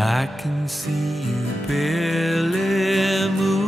I can see you barely moved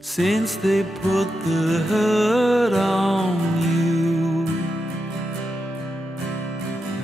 since they put the hurt on you.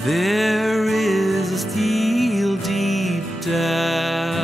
There is a steel deep down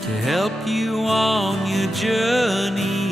to help you on your journey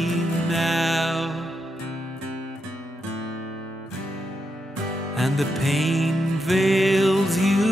The pain veils you,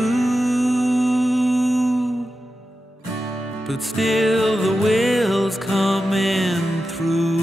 but still the will's coming through.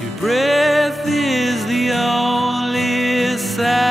Your breath is the only sound.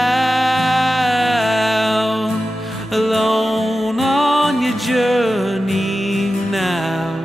Alone on your journey now.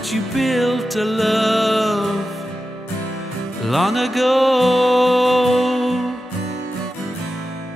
But you built a love long ago.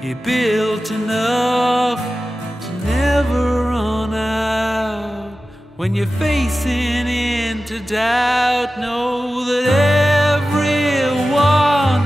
You built enough to never run out. When you're facing into doubt, know that everyone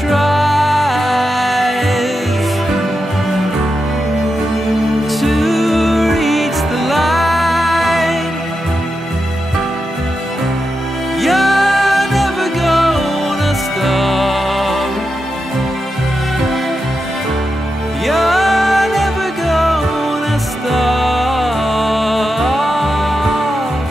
tries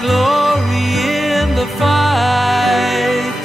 glory in the fight.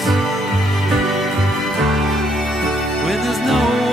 When there's no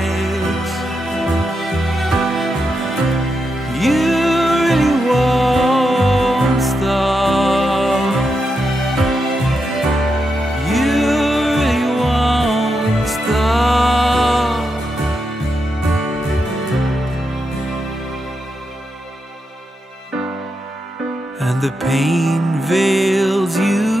The pain veils you,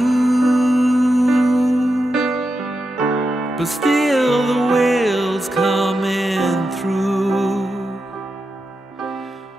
but still the will's coming through.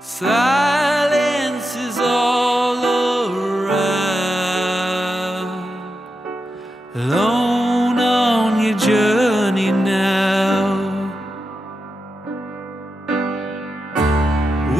Silence is all around. Alone on your journey now.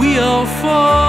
We all fall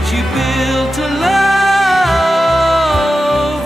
but you built a love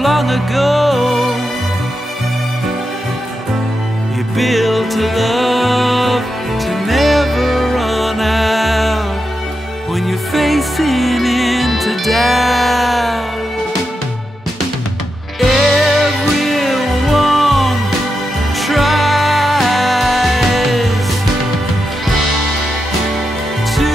long ago. You built a love to never run out when you're facing into doubt.